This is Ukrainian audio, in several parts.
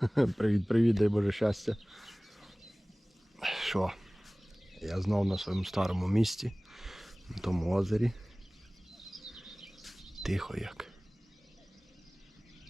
Привіт, привіт, дай Боже щастя. Що? Я знов на своєму старому місці, на тому озері. Тихо як.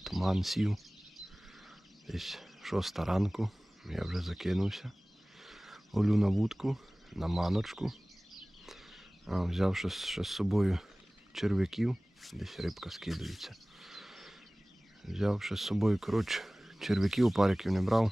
Туман сів. Десь шоста ранку. Я вже закинувся. Олю на вудку, на маночку. А, взяв ще, ще з собою черв'яків. Десь рибка скидується. Взяв ще з собою, коротше, черв'яків, париків не брав.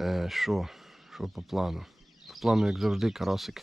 Е, що? Що по плану? По плану, як завжди, карасик.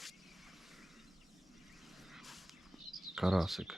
Карасик.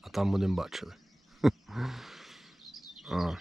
А там будемо бачили. А.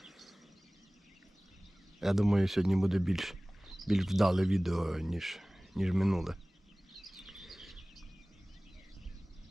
Я думаю, сьогодні буде більш, більш вдале відео, ніж, ніж минуле.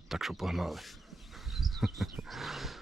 Так що погнали.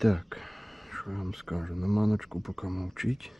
Так, що я вам скажу? На маночку поки мовчить.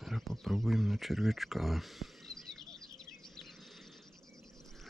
Зараз попробуємо на черв'ячка.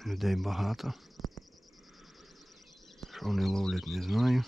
Людей багато. Що вони ловлять, не знаю.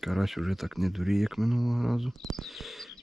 Карась уже так не дуріє, як минулого разу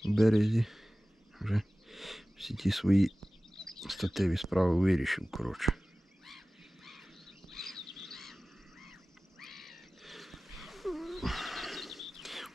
у березі. Вже всі ті свої статеві справи вирішив, коротше.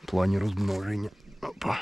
в плані розмноження. Опа.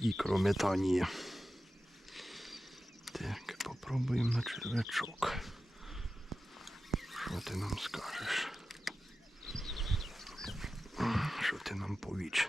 Ікрометанія. Так, попробуємо на черв'ячок. Що ти нам скажеш? Що ти нам повіч?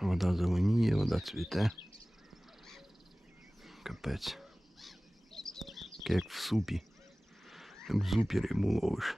Вода зеленіє, вода цвіте. Капець. Як в супі. Як в зупі рибу ловиш.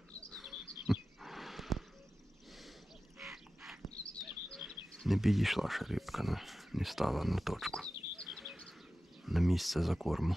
Не підійшла ще рибка, не, не стала на точку. На місце закорму.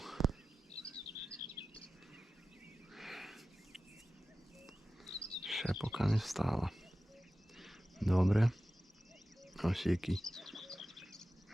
Ще поки не стала. Добре. Ось який.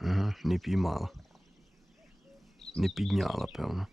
Ага, не піймала. Не підняла, певно.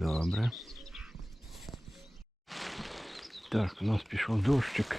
Добре. Так, у нас пішов дощик.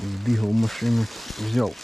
Збігав в машину, взяв,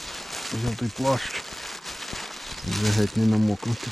взяв той плащ. Вже геть не намокнути.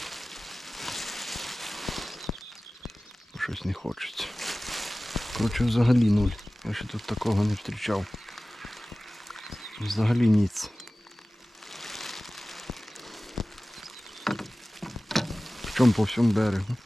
Щось не хочеться. Коротше, взагалі нуль. Я ще тут такого не зустрічав. Взагалі ніц. Причому по всьому берегу.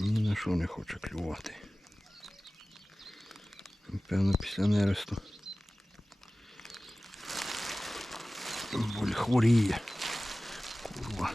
Ні на що не хоче клювати. Певно після нересту. Боль хворіє. Курва.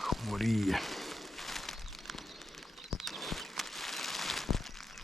Хворіє.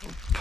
Оп.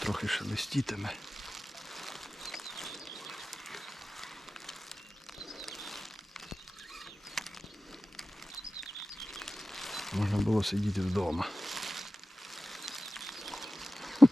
Трохи шелестітиме. Можна було сидіти вдома.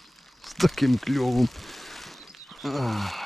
З таким кльовом. Ах.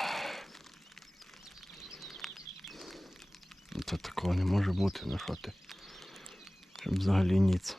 Ну, Та такого не може бути, ну що ти. Щоб взагалі ніц.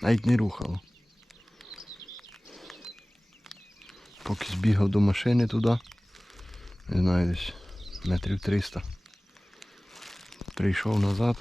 Навіть не рухало. Поки збігав до машини туди. Не знаю десь Метрів 300. Прийшов назад.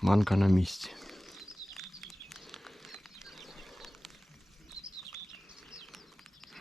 Манка на місці.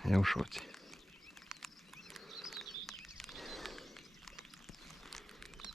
Я в шоці.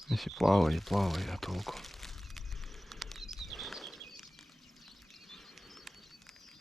Якщо плаває, плаває, а толку.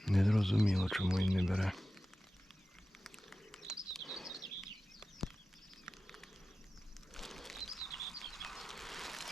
Не зрозуміло, чому він не бере.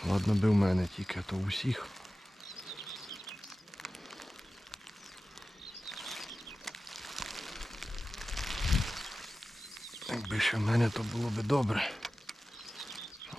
Ладно би в мене тільки, а то усіх. Якби ще в мене, то було би добре.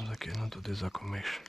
Закину туди за комиш.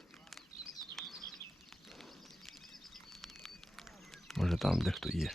Може там де хто є.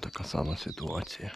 Така сама ситуація.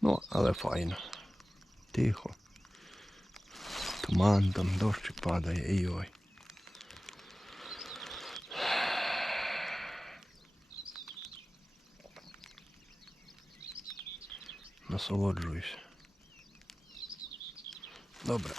Ну, але файно. Тихо. Туман там, дощик падає, ой-ой. Насолоджуюсь. Добре,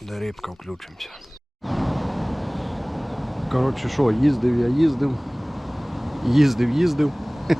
до рибка включимося. Коротше, що, їздив я їздив. Їздив, їздив.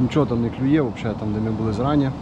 Нічого там не клює, взагалі там, де ми були зрання.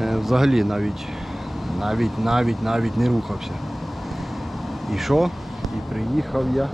Е, Взагалі навіть, навіть, навіть, навіть не рухався. І що? І приїхав я.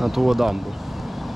На ту дамбу.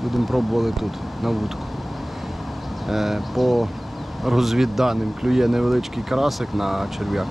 Будемо пробували тут, на вудку. Е, По розвідданим клює невеличкий карасик на черв'як.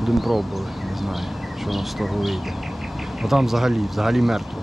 Будемо пробували, не знаю, що нас з того вийде. Бо там взагалі, взагалі мертво.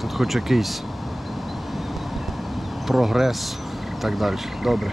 Тут хоч якийсь прогрес і так далі. Добре.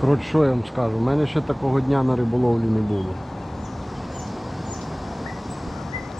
Коротше, що я вам скажу? У мене ще такого дня на риболовлі не було.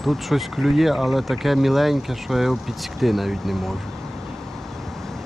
Тут щось клює, але таке міленьке, що я його підсікти навіть не можу.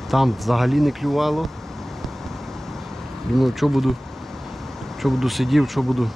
Там взагалі не клювало. Думаю, що буду, що буду сидів, що буду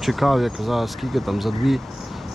чекав, як за скільки там, за дві,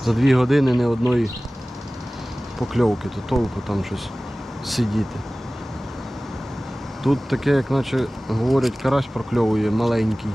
за дві години не одної покльовки, то толку там щось сидіти. Тут таке, як наче говорять, карась прокльовує маленький.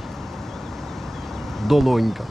Долонька.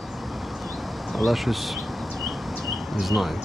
Але щось не знаю.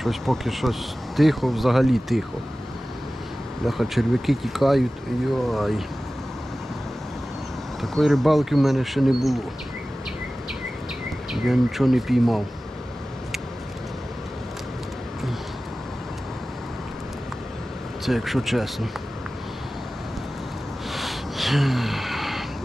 Щось поки щось тихо, взагалі тихо. Бляха, черв'яки тікають. Йой. Такої рибалки в мене ще не було. Я нічого не піймав. Це якщо чесно.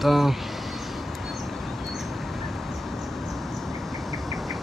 Та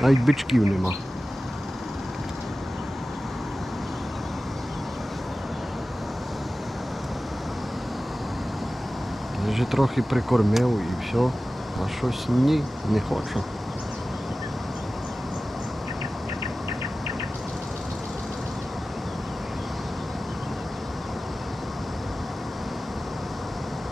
навіть бичків нема. Я вже трохи прикормив і все, а щось ні, не хочу.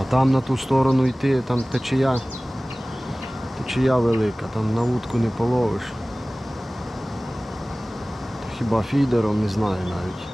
А там на ту сторону йти, там течія, течія велика, там на вудку не половиш. Хіба фідером, не знаю навіть.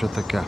Коротше таке.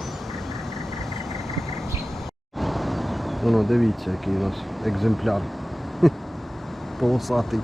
Воно, дивіться, який у нас екземпляр. Полосатий.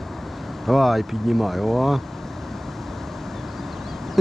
Давай, піднімай, о.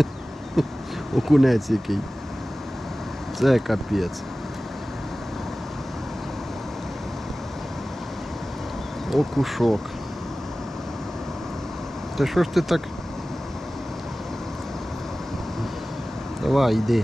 Окунець який. Це капець. Окушок. Та що ж ти так? Давай, йди.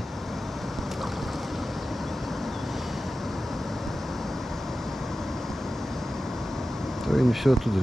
Він все тут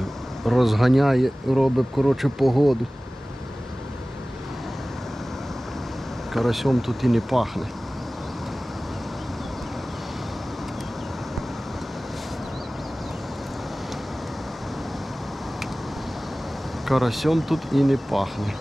розганяє, робить, коротше, погоду. Карасьом тут і не пахне. Карасьом тут і не пахне.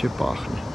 Чи пахне?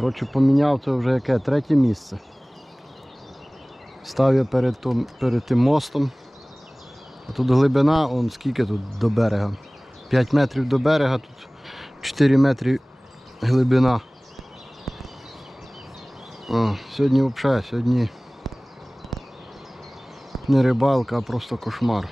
Коротше, поміняв це вже яке третє місце. Став я перед, том, перед тим мостом. А тут глибина, он скільки тут до берега. 5 метрів до берега, тут 4 метри глибина. О, сьогодні взагалі, сьогодні не рибалка, а просто кошмар.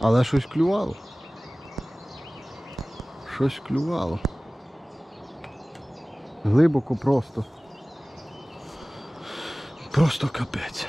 Але щось клювало. Щось клювало. Глибоко просто. Просто капець.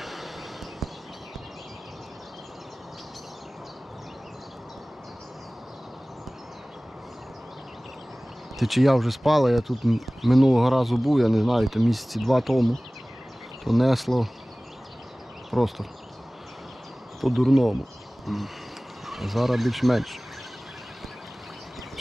Течія вже спала, я тут минулого разу був, я не знаю, то місяці два тому. То несло просто по-дурному. А зараз більш-менш.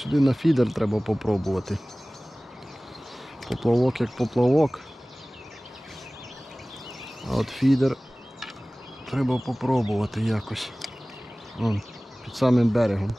Сюди на фідер треба попробувати. Поплавок як поплавок. А от фідер треба попробувати якось. Вон, під самим берегом.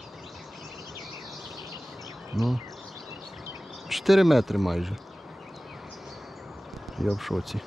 Ну, 4 метри майже. Я в шоці.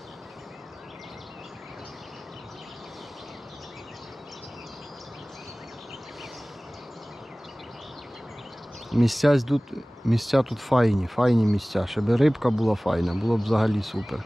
Місця тут, місця тут файні, файні місця. Щоб рибка була файна, було б взагалі супер.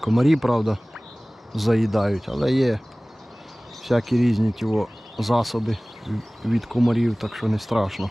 Комарі, правда, заїдають, але є всякі різні тіво засоби від комарів, так що не страшно.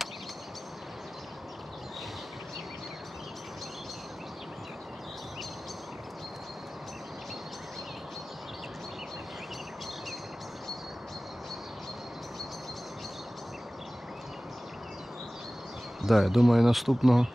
Да, я думаю наступного.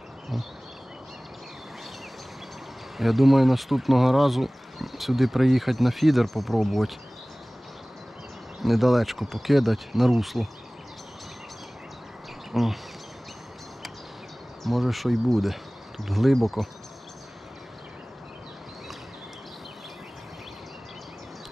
Я думаю наступного разу сюди приїхати на фідер попробувати. Недалечко покидати на русло. О. Може що й буде. Тут глибоко.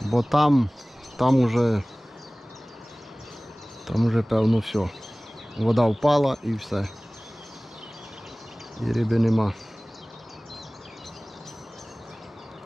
Бо там, там уже, там уже певно все. Вода впала і все. І риби нема.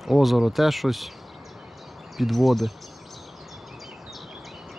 Озеро теж щось підводи.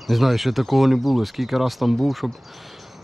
Не знаю, ще такого не було. Скільки раз там був, щоб,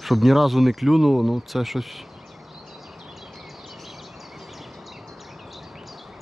щоб ні разу не клюнуло, ну це щось.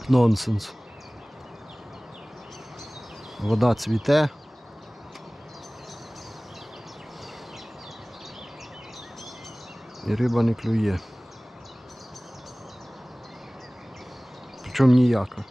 Нонсенс. Вода цвіте. І риба не клює. Причому ніяка.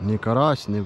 Ні карась, ні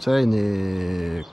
цей, ні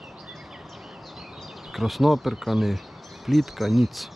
красноперка, ні плітка, ніц.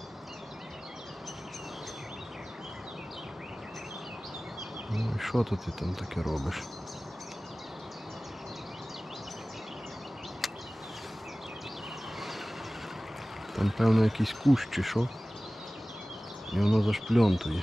Ну і що тут ти там таке робиш? Там певно якийсь кущ чи що. І воно зашпльонтує.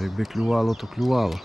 Якби клювало, то клювало.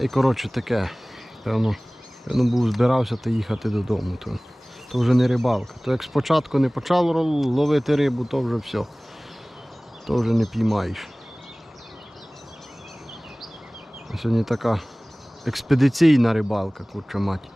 І коротше таке. Певно, певно був збирався та їхати додому. То, то вже не рибалка. То як спочатку не почав ловити рибу, то вже все. То вже не піймаєш. А Сьогодні така експедиційна рибалка, курча мать.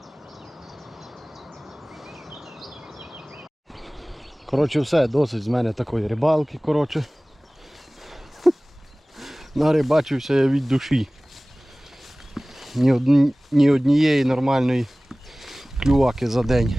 Коротше, все, досить з мене такої рибалки, коротше. Нарибачився я від душі. Ні, одні, ні однієї нормальної клюваки за день.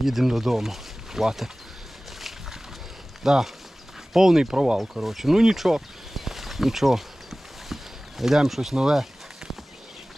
Їдемо додому. Хвати. Да, повний провал, коротше. Ну нічого, нічого. Йдемо щось нове.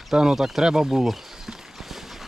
Певно так треба було.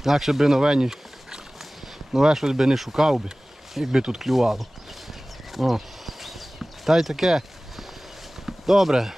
Інакше би нове, нове щось би не шукав би, якби тут клювало. О. Та й таке. Добре,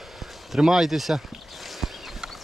тримайтеся,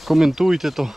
коментуйте то.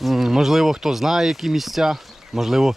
Можливо, хто знає які місця, можливо,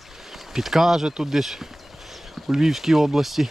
підкаже тут десь у Львівській області.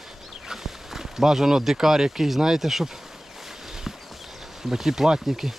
Бажано дикар який, знаєте, щоб бо ті платники.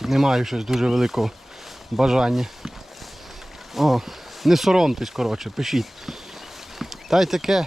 Не маю щось дуже великого бажання. О, не соромтесь, коротше, пишіть. Та й таке.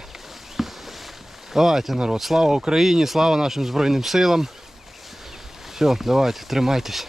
Давайте, народ. Слава Україні, слава нашим Збройним силам. Все, давайте, тримайтесь.